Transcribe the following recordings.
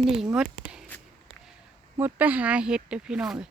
มันนี่งด งดไปหาเห็ดเด้อพี่น้องเอ้ย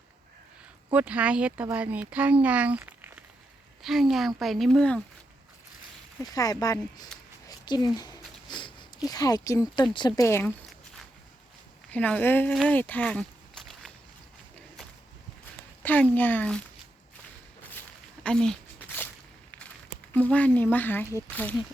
งดหาเห็ดแต่ว่านี่ทางยางทางยางไปในเมืองไปขายบันกินไปขายกินต้นสะแบงพี่น้องเอ้ยทาง ทางยาง อันนี้เมื่อวานนี้มาหาเห็ดแถวนี้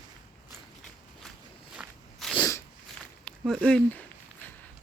มื่ออื่น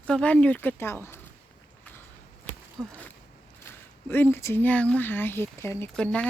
ก็บ้านหยุดกระเจ้ามื้ออื่นก็สิย่างมาหาเห็ดแถวนี้ก็น่า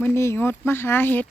มื่อนี้งดมาหาเห็ด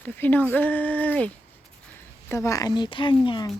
เดี๋ยวพี่น้องเอ้ย แต่ว่าอันนี้ทางยาง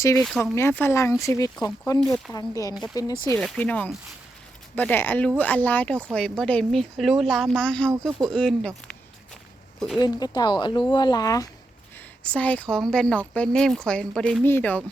ชีวิตของเมียฝรั่งชีวิตของคนอยู่ต่างแดนก็เป็นจังซี่แหละพี่น้อง บ่ได้อรู้อาลาดอกข่อยบ่ได้มีรู้ลามาเฮาคือผู้อื่นดอก ผู้อื่นก็เจ้าอรู้ว่าลาใส่ของแบนด์นอกแบรนเนมข่อยบ่ได้มีดอก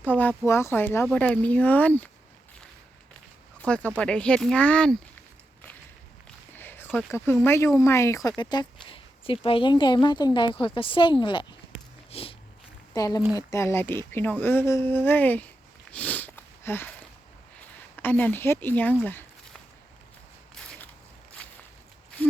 เพราะว่าผัวข่อยแล้วบ่ได้มีเงินข่อยก็บ่ได้เฮ็ดงานข่อยก็พิ่งมาอยู่ใหม่ข่อยก็จักสิไปจังใดมาจังใดข่อยก็เซ็งแหละ แต่ละมือแต่ละดีพี่น้องเอ้ยฮะ อันนั้นเฮ็ดอีหยังล่ะ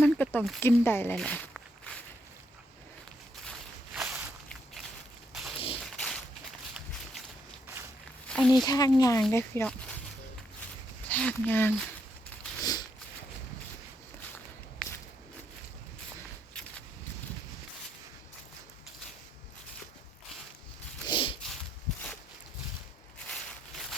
มันก็ต้องกินได้แหละแหละอันนี้ทางยางได้พี่น้องทางยาง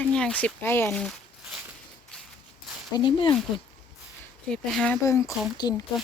างยางสิบไปอัน ไปในเมืองคุณสิไปหาเบิ่งของกินก่อน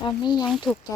ว่ามียังถูกใจ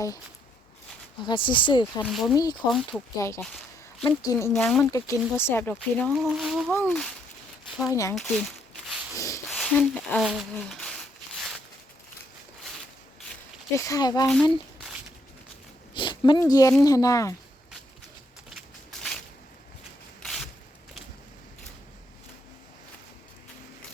แล้วก็สิซื้อคันบ่มีของถูกใจกันมันกินอีหยังมันก็กินบ่แซ่บดอกพี่น้องเพราะหยังกินมันเออคล้ายๆว่ามัน มันเย็นหั่นน่ะ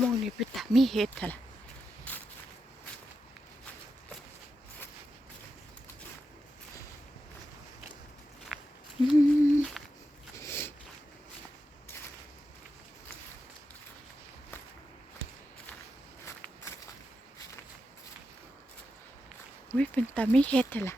มองนี่ไปตามีเห็ดเถอะล่ะอืมวิเป็นตาไม่เฮ็ดเถอะล่ะ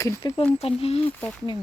ขึ้นไปเบิ่งกันฮะแป๊บหนึ่ง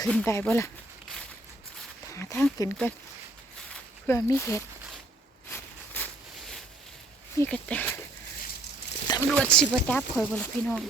ขึ้นได้บ่ล่ะาทางขึ้นกันเพื่อมีเห็ดนี่ก็แต่ตำรวจสิบจับข่อยบ่ล่ะพี่น้อง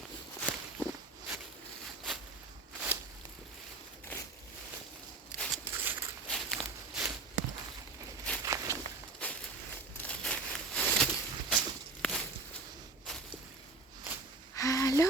ฮัลโหล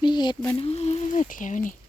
มีเห็ดบ่เนาะแถวนี้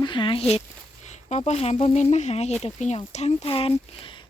มาหาเห็ดว่าประหารบ่แม่นมาหาเห็ดดอกพี่น้องทั้งทาน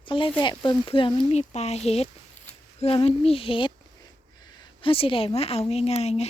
ก็เลยแวะเบิ่งเผื่อมันมีปลาเห็ดเผื่อมันมีเห็ดเฮาสิได้มาเอาง่ายๆไง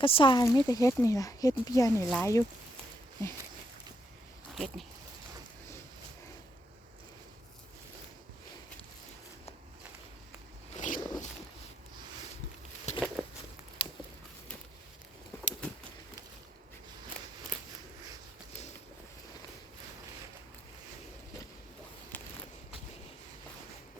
ก็ซางมีแต่เห็ดนี่ล่ะเห็ดเบี้ยนี่หลายอยู่เห็ดนี่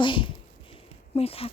โอ้ยไม่คัก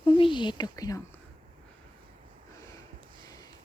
ไม่มีเห็ดดอกพี่น้อง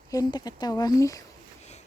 เห็นแต่กระตาว่ามี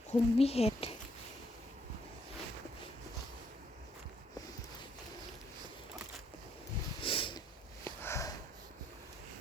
คงไม่เห็ด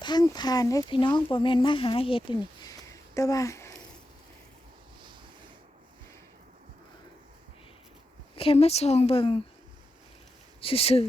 ทางผ่านเลยพี่น้องบ่แมนมาหาเห็ดนี่แต่ว่า ค่มาซองเบิงซื่อ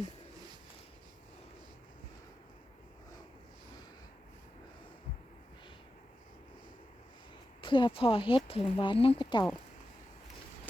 เพื่อพอเฮ็ดถึงหวานน้ำกระเจ้า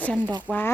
สันดอกว่า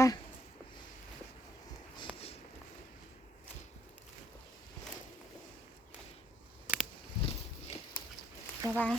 แต่ว่า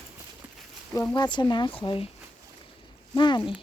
ดวงวาสนาข่อย มานี่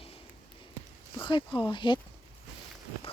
บ่ค่อยพอเฮ็ด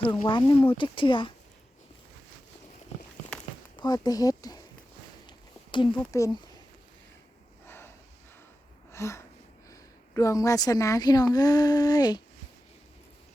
เผิงหวานในหมูจักเทือพอแต่เฮ็ด กินผู้เป็น ดวงวาสนาพี่น้องเอ้ย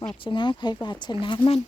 วาสนาไผวาสนามัน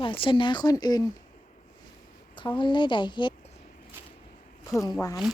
วาสนาคนอื่น เขาเลยได้เฮ็ดเผิงหวาน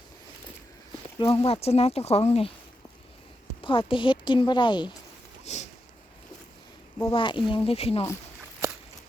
ดวงวาสนาเจ้าของไงพอแต่เฮ็ดกินบ่ได้ บ่ว่าอีหยังได้พี่น้อง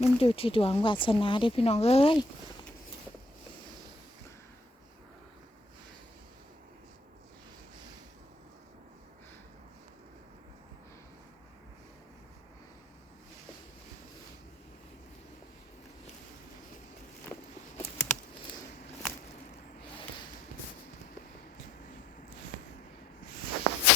มันอยู่ที่ดวงวาสนาได้พี่น้องเอ้ย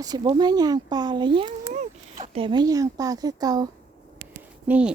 ว่าสิบ่แม่ยางปลาละยัง แต่แม่ยางปลาคือเกานี่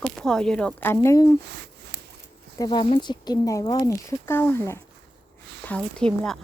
ก็พออยู่ดอกอันนึง แต่ว่ามันสิกินได้บ่นี่คือเก่าแหละเผาทิมละ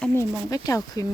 อันนี้มองก็เจ้าขึ้น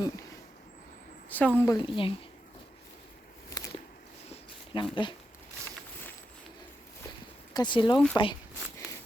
ซองเบิ่งอีหยังนังเอ้ยก็สิลงไป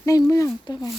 ในเมืองตัวมัน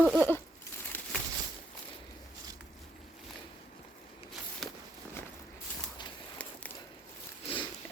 ออเออเอ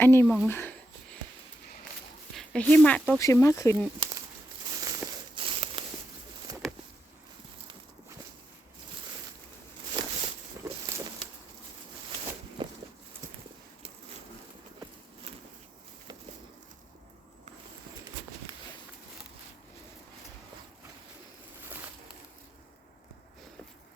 อันนี้มองไอ้หิมะตกสิมาขึ้น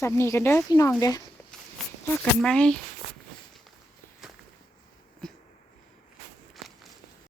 สันนีกันเด้อพี่น้องเด้อพบกันไหม